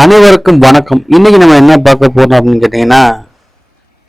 அனைவருக்கும் வணக்கம். இன்னைக்கு நம்ம என்ன பார்க்க போறோம் அப்படின்னு கேட்டீங்கன்னா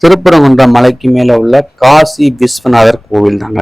திருப்பரங்குன்றம் மலைக்கு மேல உள்ள காசி விஸ்வநாதர் கோவில் தாங்க.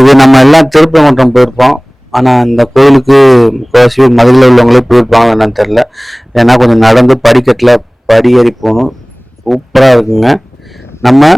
இது நம்ம எல்லாம் திருப்பரங்குன்றம் போயிருப்போம். ஆனா இந்த கோவிலுக்கு முக்கால்வாசி மதுரையில் உள்ளவங்களே போயிருப்பாங்க என்னன்னு தெரியல. ஏன்னா கொஞ்சம் நடந்து படிக்கட்டில் படியேறி போகணும். சூப்பராக இருக்குங்க. நம்ம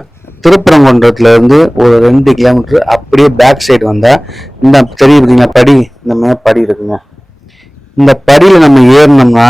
திருப்பரங்குன்றத்துல இருந்து ஒரு ரெண்டு கிலோமீட்டர் அப்படியே பேக் சைடு வந்தா இந்த தெரியுதுங்க படி இந்த மாதிரி படி இருக்குங்க. இந்த படியில நம்ம ஏறினோம்னா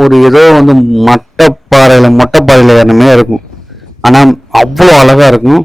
ஒரு ஏதோ வந்து மட்டைப்பாறையில மொட்டைப்பாறையில் ஏறின மாதிரி இருக்கும். ஆனால் அவ்வளோ அழகாக இருக்கும்.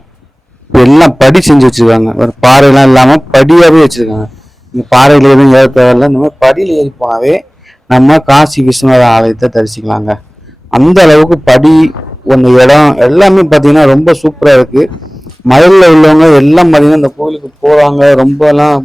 எல்லாம் படி செஞ்சு வச்சிருக்காங்க. ஒரு பாறையெல்லாம் இல்லாமல் படியாகவே வச்சுருக்காங்க. இந்த பாறையில் எதுவும் ஏற தேவையில்ல. இந்த மாதிரி படியில் ஏறி போனாவே நம்ம காசி விஸ்வநாத ஆலயத்தை தரிசிக்கலாங்க. அந்த அளவுக்கு படி ஒன்று இடம் எல்லாமே பார்த்தீங்கன்னா ரொம்ப சூப்பராக இருக்குது மதுரையில் உள்ளவங்க எல்லாம் பார்த்தீங்கன்னா இந்த கோவிலுக்கு போகிறாங்க ரொம்பலாம்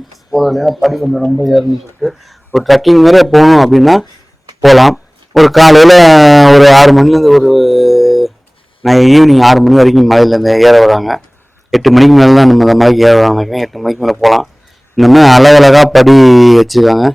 எல்லாம் படி கொஞ்சம் ரொம்ப ஏறணும்னு சொல்லிட்டு. ஒரு ட்ரக்கிங் மாதிரியே போகணும் அப்படின்னா போகலாம் ஒரு காலையில் ஒரு ஆறு மணிலேருந்து ஒரு நான் ஈவினிங் ஆறு மணி வரைக்கும் மலையிலேருந்து ஏற வராங்க. எட்டு மணிக்கு மேலே தான் நம்ம இந்த மலைக்கு ஏற வராங்க. எட்டு மணிக்கு மேலே போகலாம் இன்னுமே அழகழகாக படி வச்சுருக்காங்க.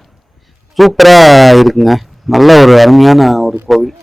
சூப்பராக இருக்குங்க. நல்ல ஒரு அருமையான ஒரு கோவில்.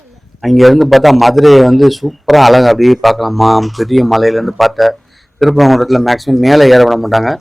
அங்கேருந்து பார்த்தா மதுரையை வந்து சூப்பராக அழகா அப்படியே பார்க்கலாமா. பெரிய மலையிலேருந்து பார்த்த திருப்பரங்குன்றத்தில் மேக்ஸிமம் மேலே ஏற விட மாட்டாங்க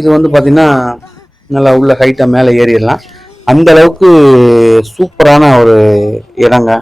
இது வந்து பார்த்திங்கன்னா நல்லா உள்ள ஹைட்டாக மேலே ஏறிடலாம். அந்த அளவுக்கு சூப்பரான ஒரு இடங்க.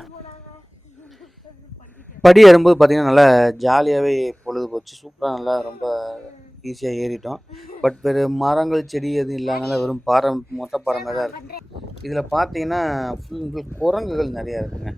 படி ஏறும்போது பார்த்தீங்கன்னா நல்லா ஜாலியாகவே பொழுது போச்சு. சூப்பராக நல்லா ரொம்ப ஈஸியாக ஏறிட்டோம். பட் வேறு மரங்கள் செடி எதுவும் இல்லாதனால வெறும் பாறை மொட்டை பாறை மாதிரி தான் இருக்குது இதில் பார்த்தீங்கன்னா ஃபுல் அண்ட் ஃபுல் குரங்குகள் நிறையா இருக்குங்க.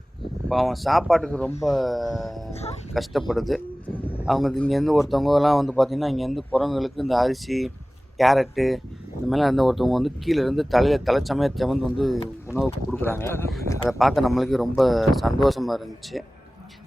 அவன் சாப்பாட்டுக்கு ரொம்ப கஷ்டப்படுது. அவங்க இங்கேருந்து ஒருத்தவங்கலாம் வந்து பார்த்திங்கன்னா இங்கேருந்து குரங்குகளுக்கு இந்த அரிசி கேரட்டு இந்த மாதிரிலாம் இருந்த ஒருத்தவங்க வந்து கீழே இருந்து தலையில் தலைச்சமையாக திறந்து வந்து உணவு கொடுக்குறாங்க. அதை பார்க்க நம்மளுக்கு ரொம்ப சந்தோஷமாக இருந்துச்சு.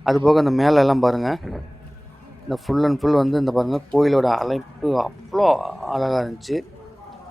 அது போக அந்த மேலெல்லாம் பாருங்கள் இந்த ஃபுல் அண்ட் ஃபுல் வந்து இந்த பாருங்கள் கோயிலோட அழைப்பு அவ்வளோ அழகாக இருந்துச்சு.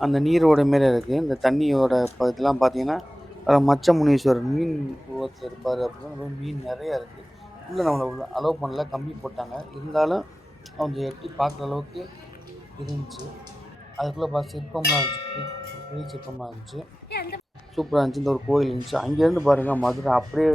அந்த நீரோட மாரி இருக்குது இந்த தண்ணியோட இப்போ இதெல்லாம் பார்த்தீங்கன்னா மச்ச முனீஸ்வரர் மீன் உருவத்தில் இருப்பார் அப்படின்னு மீன் நிறையா இருக்குது உள்ளே நம்மளை உள்ள அலோவ் பண்ணல கம்மி போட்டாங்க. இருந்தாலும் கொஞ்சம் எட்டி பார்க்குற அளவுக்கு இருந்துச்சு. அதுக்குள்ளே பார்த்து சிற்பம்லாம் இருந்துச்சு. பெரிய சிற்பமாக இருந்துச்சு. சூப்பராக இருந்துச்சு. இந்த ஒரு கோயில் இருந்துச்சு. அங்கேருந்து பாருங்கள் மதுரை அப்படியே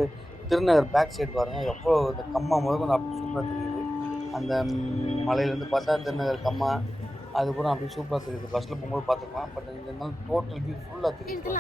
திருநகர் பேக் சைடு பாருங்கள் எவ்வளோ இந்த கம்மா முதல் கொண்டு அப்படி சூப்பராக தெரியுது. அந்த மலையிலேருந்து பார்த்தா திருநகர் கம்மா. அது கூட அப்படியே சூப்பராக தெரியுது. பஸ்ஸில் போகும்போது பார்த்துக்கலாம். பட் இங்கே இருந்தாலும் டோட்டல் வியூ ஃபுல்லாக தெரியுது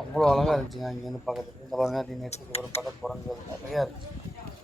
அவ்வளோ அழகாக இருந்துச்சுங்க இங்கேருந்து பார்க்கறதுக்கு இந்த பாருங்க நீ நேற்றுக்கு ஒரு பக்கத்து குரங்குகள் நிறையா இருந்துச்சு.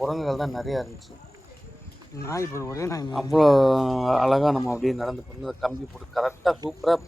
குரங்குகள் தான் நிறையா இருந்துச்சு. நாய் இப்போ ஒரே நாய் அவ்வளோ அழகாக நம்ம அப்படியே நடந்து போனது கம்பி போட்டு கரெக்டாக சூப்பராக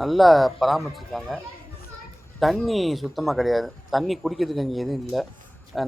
நல்லா பராமரிச்சிருக்காங்க. தண்ணி சுத்தமாக கிடையாது. தண்ணி குடிக்கிறதுக்கு அங்கே எதுவும் இல்லை.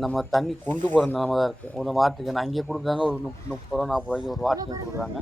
நம்ம தண்ணி கொண்டு போகிற நிலமை தான் இருக்குது ஒரு வாட்டுக்கு அங்கேயே கொடுக்குறாங்க ஒரு முப்பது ரூபா நாற்பது ரூபாய்க்கு ஒரு வாட்டுக்கு கொடுக்குறாங்க.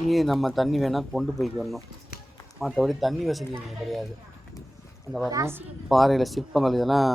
இங்கே நம்ம தண்ணி வேணால் கொண்டு போய்க்கணும் மற்றபடி தண்ணி வசதி இங்கே கிடையாது. அந்த பாருங்கள் பாறையில் சிற்பங்கள் இதெல்லாம்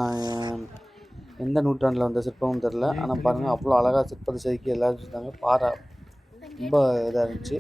எந்த நூற்றாண்டில் வந்த சிற்பம்னு தெரில ஆனால் பாருங்கள் அவ்வளோ அழகாக சிற்பத்தை செதுக்கி எல்லாரும் வச்சுருந்தாங்க பாறை ரொம்ப இதாக இருந்துச்சு.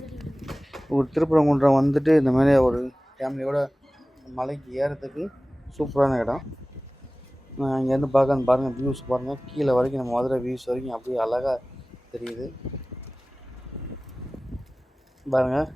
ஒரு திருப்பரங்குன்றம் வந்துட்டு இந்த மாதிரி ஒரு ஃபேமிலியோட மலைக்கு ஏறதுக்கு சூப்பரான இடம். இங்கேருந்து பார்க்க அந்த பாருங்கள் வியூஸ் பாருங்கள் கீழே வரைக்கும் நம்ம மதுரை வியூஸ் வரைக்கும் அப்படியே அழகாக தெரியுது. பாருங்கள்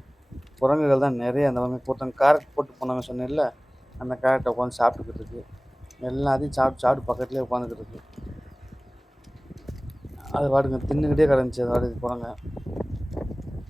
குரங்குகள் தான் நிறைய அந்த மாதிரி ஒருத்தவங்க கேரட் போட்டு போனாங்க சொன்னேன்ல அந்த கேரட்டை உட்காந்து சாப்பிட்டுக்கிட்டு இருக்கு. எல்லாத்தையும் சாப்பிட்டு சாப்பிட்டு பக்கத்துலேயே உட்காந்துக்கிட்டு இருக்கு. அது பாட்டுங்க தின்னுக்கிட்டே கிடந்துச்சு அது பாட்டுக்கு குரங்க.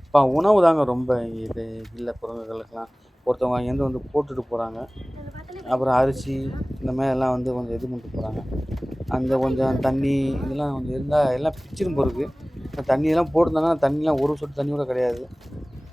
இப்போ உணவு தாங்க ரொம்ப இது இல்லை குரங்குகளுக்கெல்லாம். ஒருத்தவங்க அங்கேருந்து வந்து போட்டுட்டு போகிறாங்க அப்புறம் அரிசி இந்த மாதிரி எல்லாம் வந்து கொஞ்சம் இது பண்ணிட்டு போகிறாங்க அந்த கொஞ்சம் தண்ணி இதெல்லாம் கொஞ்சம் இருந்தால் எல்லாம் பிச்சிரும் பொறுக்கு இப்போ தண்ணியெல்லாம் போட்டிருந்தாங்கன்னா தண்ணியெலாம் ஒரு சொட்டு தண்ணி கூட கிடையாது.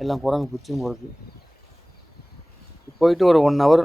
எல்லாம் குரங்கு பிச்சிரும் பொறுக்கு போயிட்டு ஒரு ஒன் ஹவர்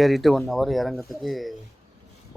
ஏறிட்டு ஒன் ஹவர் இறங்கிறதுக்கு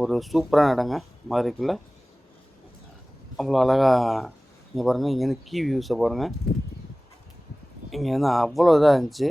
ஒரு சூப்பரான இடங்க. மதுரைக்குள்ளே. அவ்வளோ அழகாக இங்கே பாருங்கள் இங்கேருந்து கீ வியூஸை பாருங்கள் இங்கே வந்து அவ்வளோ இதாக இருந்துச்சு.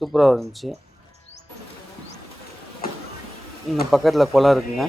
சூப்பராக இருந்துச்சு. இந்த பக்கத்தில் குளம் இருக்குங்க.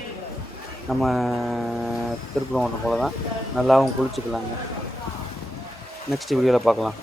நம்ம திருப்பூர் குளம் தான். நல்லாவும் குளிச்சுக்கலாங்க. நெக்ஸ்ட் வீடியோவில் பார்க்கலாம்.